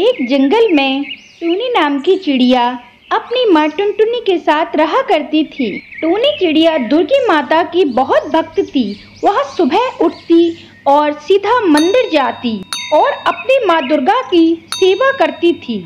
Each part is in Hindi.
एक जंगल में टूनी नाम की चिड़िया अपनी माँ टुनटुनी के साथ रहा करती थी। टूनी चिड़िया दुर्गी माता की बहुत भक्त थी। वह सुबह उठती और सीधा मंदिर जाती और अपनी माँ दुर्गा की सेवा करती थी।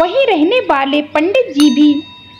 वहीं रहने वाले पंडित जी भी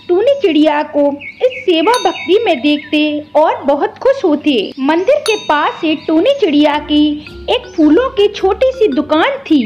टूनी चिड़िया को इस सेवा भक्ति में देखते और बहुत खुश होते। मंदिर के पास से टूनी चिड़िया की एक फूलों की छोटी सी दुकान थी।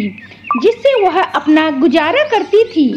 जिससे वह अपना गुजारा करती थी।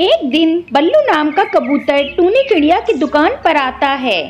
एक दिन बल्लू नाम का कबूतर टूनी चिड़िया की दुकान पर आता है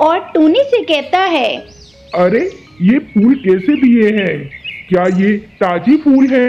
और टूनी से कहता है अरे ये फूल कैसे दिए हैं? क्या ये ताजी फूल है?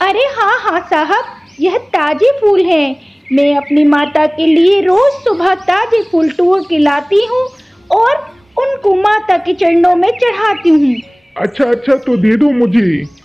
अरे हाँ हाँ साहब यह ताजे फूल हैं। मैं अपनी माता के लिए रोज सुबह ताजे फूल तोड़ के लाती हूँ और उनको माता के चरणों में चढ़ाती हूँ। अच्छा अच्छा तो दे दो मुझे।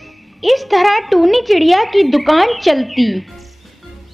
इस तरह टूनी चिड़िया की दुकान चलती।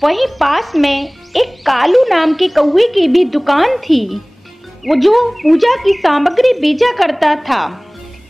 वहीं पास में एक कालू नाम के कौवे की भी दुकान थी। वो जो पूजा की सामग्री बेचा करता था,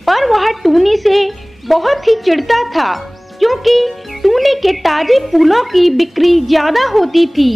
पर वह टूनी से बहुत ही चिढ़ता था, क्योंकि टूनी के ताजे फूलों की बिक्री ज़्यादा होती थी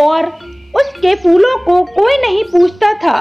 और उसके फूलों को कोई नहीं पूछता था।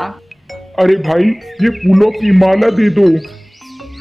अरे भाई, ये फूलों की माला दे दो।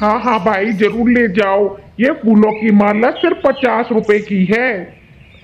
हाँ हाँ भाई ज़रूर ले जाओ। ये फूलों की माला सिर्फ़ पचास रुपए की है।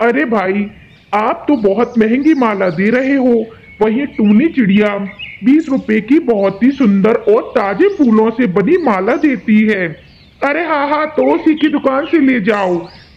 अरे भाई आप तो बहुत महँगी माला दे रहे हो। वही टूनी चिड़िया बीस रुपए की बहुत ही सुंदर और ताजे फूलों से बनी माला देती है। अरे हाँ हाँ तो उसी की दुकान से ले जाओ।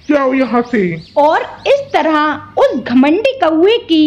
जाओ यहाँ से। और इस तरह उस घमंडी कौए की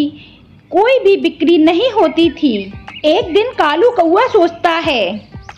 कोई भी बिक्री नहीं होती थी। एक दिन कालू कौआ सोचता है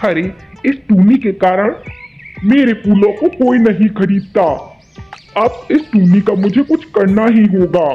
अरे इस टूनी के कारण मेरे फूलों को कोई नहीं खरीदता। अब इस टूनी का मुझे कुछ करना ही होगा।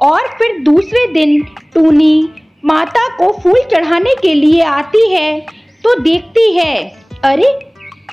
और फिर दूसरे दिन टूनी माता को फूल चढ़ाने के लिए आती है तो देखती है अरे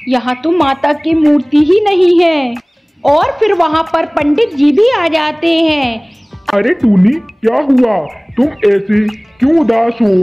यहाँ तो माता की मूर्ति ही नहीं है। और फिर वहाँ पर पंडित जी भी आ जाते हैं। अरे टूनी क्या हुआ? तुम ऐसे क्यों उदास हो?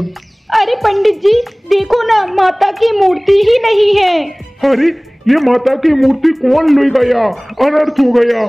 अरे पंडित जी देखो ना माता की मूर्ति ही नहीं है। अरे ये माता की मूर्ति कौन ले गया? अनर्थ हो गया।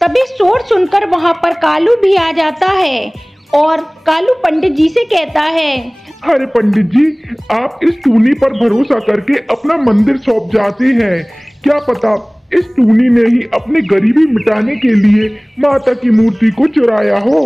तभी शोर सुनकर वहाँ पर कालू भी आ जाता है और कालू पंडित जी से कहता है अरे पंडित जी आप इस टूनी पर भरोसा करके अपना मंदिर सौंप जाते हैं। क्या पता इस टूनी ने ही अपनी गरीबी मिटाने के लिए माता की मूर्ति को चुराया हो।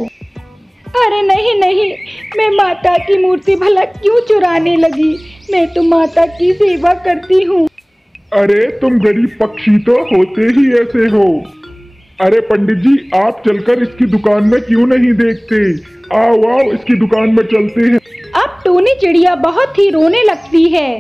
अरे नहीं नहीं। मैं माता की मूर्ति भला क्यों चुराने लगी? मैं तो माता की सेवा करती हूँ। अरे तुम गरीब पक्षी तो होते ही ऐसे हो। अरे पंडित जी आप चलकर इसकी दुकान में क्यों नहीं देखते? आओ आओ इसकी दुकान में चलते हैं। अब टोनी चिड़िया बहुत ही रोने लगती है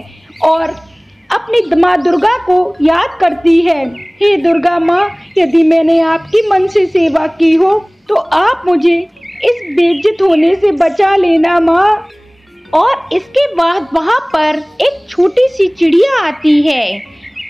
और अपनी माँ दुर्गा को याद करती है। हे दुर्गा माँ यदि मैंने आपकी मन से सेवा की हो तो आप मुझे इस बेइज्जत होने से बचा लेना माँ। और इसके बाद वहाँ पर एक छोटी सी चिड़िया आती है।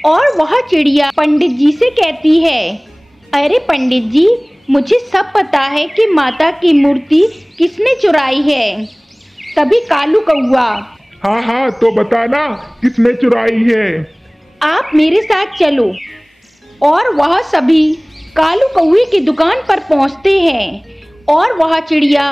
और वह चिड़िया पंडित जी से कहती है अरे पंडित जी मुझे सब पता है कि माता की मूर्ति किसने चुराई है। तभी कालू कौआ हाँ हाँ तो बताना किसने चुराई है। आप मेरे साथ चलो। और वह सभी कालू कौए की दुकान पर पहुँचते हैं। और वह चिड़िया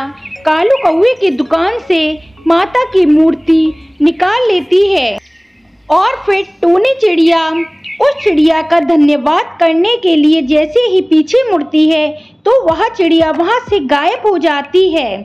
कालू कौए की दुकान से माता की मूर्ति निकाल लेती है। और फिर टोनी चिड़िया उस चिड़िया का धन्यवाद करने के लिए जैसे ही पीछे मुड़ती है तो वह चिड़िया वहाँ से गायब हो जाती है।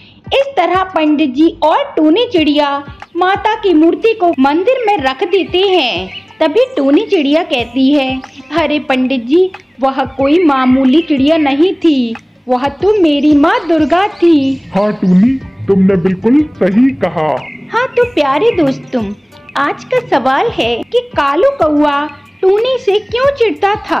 इस तरह पंडित जी और टोनी चिड़िया माता की मूर्ति को मंदिर में रख देते हैं। तभी टोनी चिड़िया कहती है, अरे पंडित जी, वह कोई मामूली चिड़िया नहीं थी। वह तो मेरी माँ दुर्गा थी। हाँ टूनी तुमने बिल्कुल सही कहा। हाँ तो प्यारे दोस्त तुम आज का सवाल है कि कालू कौआ टूनी से क्यों चिढ़ता था?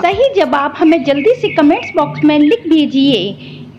सही जवाब हमें जल्दी से कमेंट्स बॉक्स में लिख भेजिए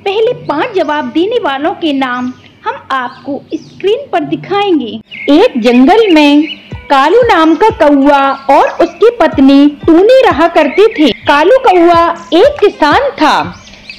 पहले पाँच जवाब देने वालों के नाम हम आपको स्क्रीन पर दिखाएँगे। एक जंगल में कालू नाम का कौआ और उसकी पत्नी टूनी रहा करते थे। कालू कौआ एक किसान था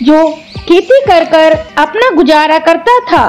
जो खेती कर कर अपना गुजारा करता था।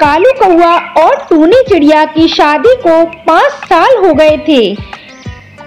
कालू कौआ और टूनी चिड़िया की शादी को पाँच साल हो गए थे।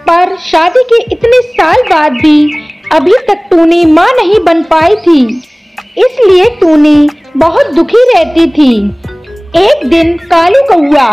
पर शादी के इतने साल बाद भी अभी तक टूनी माँ नहीं बन पाई थी। इसलिए टूनी बहुत दुखी रहती थी। एक दिन कालू कौआ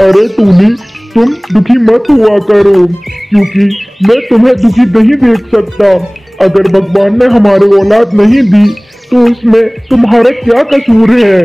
अरे टूनी, तुम दुखी मत हुआ करो, क्योंकि मैं तुम्हें दुखी नहीं देख सकता। अगर भगवान ने हमारे औलाद नहीं दी तो इसमें तुम्हारा क्या कसूर है?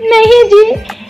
नहीं जी,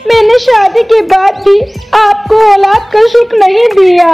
मैंने शादी के बाद भी आपको औलाद का सुख नहीं दिया।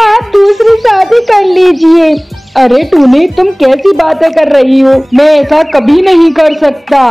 आप दूसरी शादी कर लीजिए। अरे टूनी, तुम कैसी बातें कर रही हो? मैं ऐसा कभी नहीं कर सकता।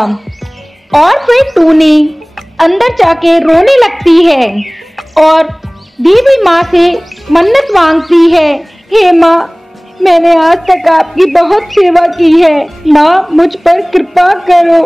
और फिर टूनी, अंदर जाके रोने लगती है और दीदी माँ से मन्नत मांगती है, हे माँ मैंने आज तक आपकी बहुत सेवा की है। माँ मुझ पर कृपा करो।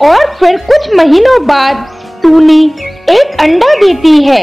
और फिर कुछ महीनों बाद टूनी एक अंडा देती है,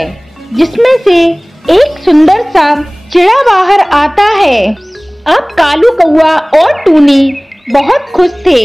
जिसमें से एक सुंदर सा चिड़ा बाहर आता है। अब कालू कौआ और टूनी बहुत खुश थे।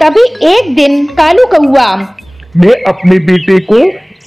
तभी एक दिन कालू कौआ मैं अपने बेटे को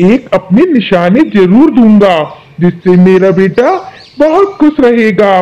एक अपनी निशानी ज़रूर दूँगा, जिससे मेरा बेटा बहुत खुश रहेगा।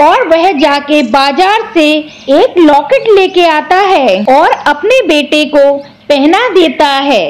और वह जाके बाज़ार से एक लॉकेट लेके आता है और अपने बेटे को पहना देता है।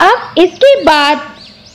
अब इसके बाद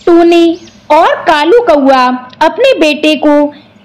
टूनी और कालू कौआ अपने बेटे को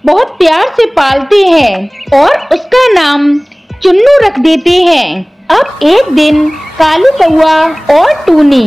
बहुत प्यार से पालते हैं और उसका नाम चुन्नू रख देते हैं। अब एक दिन कालू कौआ और टूनी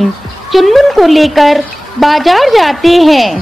चुनमुन को लेकर बाज़ार जाते हैं।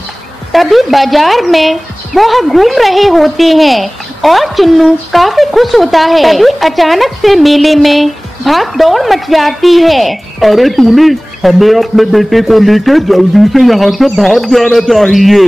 तभी बाज़ार में वह घूम रहे होते हैं और चुन्नू काफ़ी खुश होता है। तभी अचानक से मेले में भाग दौड़ मच जाती है। अरे टूनी हमें अपने बेटे को लेकर जल्दी से यहाँ से भाग जाना चाहिए।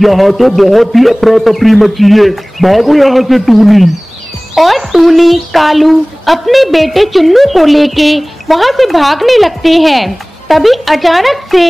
यहाँ तो बहुत ही अफरा तफरी मची है। भागो यहाँ से टूनी। और टूनी कालू अपने बेटे चुन्नू को लेके वहाँ से भागने लगते हैं। तभी अचानक से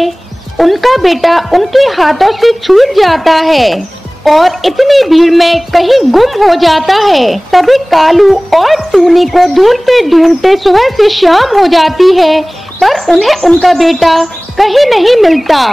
उनका बेटा उनके हाथों से छूट जाता है। और इतनी भीड़ में कहीं गुम हो जाता है। तभी कालू और टूनी को ढूंढते ढूंढते सुबह से शाम हो जाती है, पर उन्हें उनका बेटा कहीं नहीं मिलता।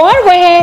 और वह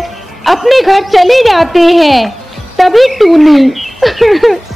अपने घर चले जाते हैं। तभी टूनी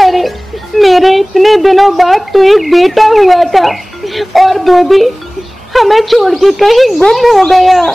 अरे, मेरे इतने दिनों बाद तो एक बेटा हुआ था, और वो भी हमें छोड़ के कहीं गुम हो गया।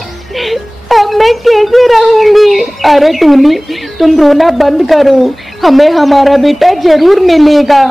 अब मैं कैसे रहूँगी? अरे टूनी तुम रोना बंद करो। हमें हमारा बेटा ज़रूर मिलेगा।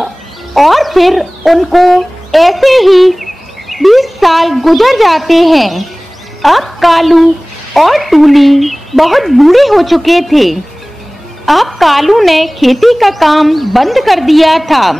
और फिर उनको ऐसे ही बीस साल गुजर जाते हैं। अब कालू और टूनी बहुत बूढ़े हो चुके थे। अब कालू ने खेती का काम बंद कर दिया था,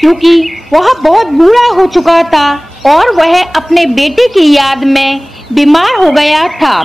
क्योंकि वह बहुत बूढ़ा हो चुका था और वह अपने बेटे की याद में बीमार हो गया था।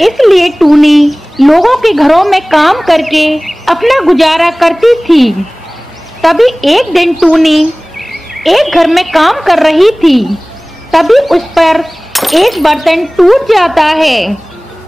इसलिए टूनी लोगों के घरों में काम करके अपना गुजारा करती थी। तभी एक दिन टूनी एक घर में काम कर रही थी। तभी उस पर एक बर्तन टूट जाता है।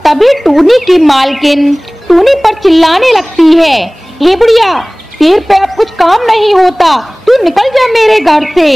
तभी टूनी की मालकिन टूनी पर चिल्लाने लगती है, हे बुढ़िया तेर पे अब कुछ काम नहीं होता। तू निकल जा मेरे घर से।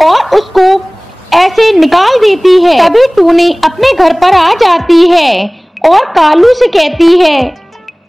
और उसको ऐसे निकाल देती है। तभी टूनी अपने घर पर आ जाती है और कालू से कहती है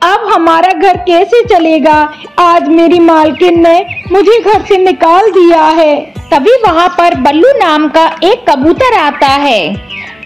अब हमारा घर कैसे चलेगा? आज मेरी मालकिन ने मुझे घर से निकाल दिया है। तभी वहाँ पर बल्लू नाम का एक कबूतर आता है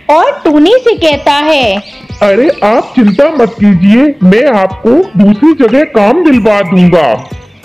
और टूनी से कहता है अरे आप चिंता मत कीजिए मैं आपको दूसरी जगह काम दिलवा दूँगा।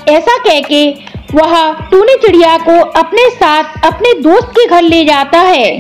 ऐसा कह के वह टूनी चिड़िया को अपने साथ अपने दोस्त के घर ले जाता है।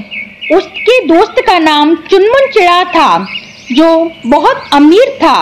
उसके दोस्त का नाम चुनमुन चिड़ा था, जो बहुत अमीर था।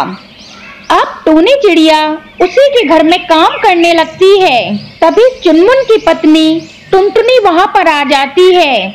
अब टूनी चिड़िया उसी के घर में काम करने लगती है। तभी चुनमुन की पत्नी टुनटुनी वहाँ पर आ जाती है।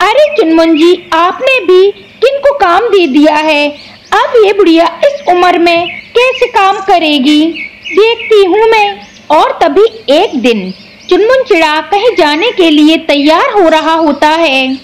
अरे चुनमुन जी, आपने भी किनको काम दे दिया है? अब ये बुढ़िया इस उम्र में कैसे काम करेगी? देखती हूँ मैं। और तभी एक दिन चुनमुन चिड़ा कहीं जाने के लिए तैयार हो रहा होता है।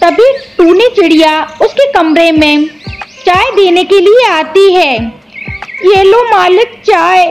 तभी टूनी चिड़िया उसके कमरे में चाय देने के लिए आती है। ये लो मालिक चाय,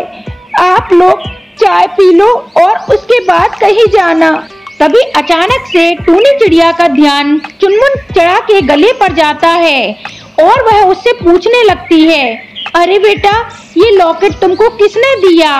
आप लोग चाय पी लो और उसके बाद कहीं जाना। तभी अचानक से टूनी चिड़िया का ध्यान चुनमुन चढ़ा के गले पर जाता है और वह उससे पूछने लगती है, अरे बेटा, ये लॉकेट तुमको किसने दिया?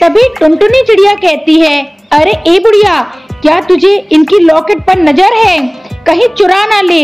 तभी टुनटुनी चिड़िया कहती है अरे ए बुढ़िया क्या तुझे इनकी लॉकेट पर नज़र है? कहीं चुरा ना ले।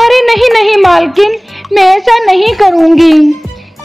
अरे नहीं नहीं मालकिन मैं ऐसा नहीं करूँगी।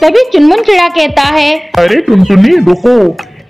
तभी चुनमुन चिड़ा कहता है अरे टुनटुनी रुको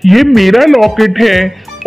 ये मेरा लॉकेट है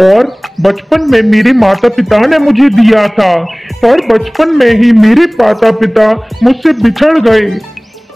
और बचपन में मेरे माता पिता ने मुझे दिया था पर बचपन में ही मेरे माता पिता मुझसे बिछड़ गए।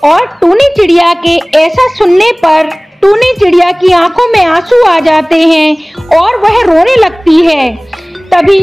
और टूनी चिड़िया के ऐसा सुनने पर टूनी चिड़िया की आँखों में आँसू आ जाते हैं और वह रोने लगती है। तभी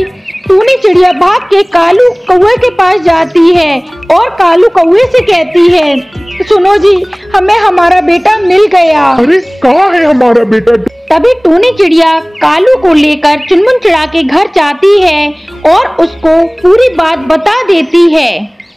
टूनी चिड़िया भाग के कालू कौए के पास जाती है और कालू कौए से कहती है सुनो जी हमें हमारा बेटा मिल गया। अरे कहाँ है हमारा बेटा? तभी टूनी चिड़िया कालू को लेकर चुनमुन चिड़ा के घर जाती है और उसको पूरी बात बता देती है।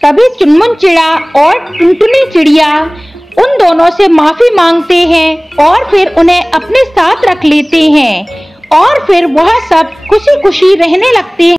तभी चुनमुन चिड़ा और टुनटुनी चिड़िया उन दोनों से माफ़ी मांगते हैं और फिर उन्हें अपने साथ रख लेते हैं। और फिर वह सब खुशी खुशी रहने लगते हैं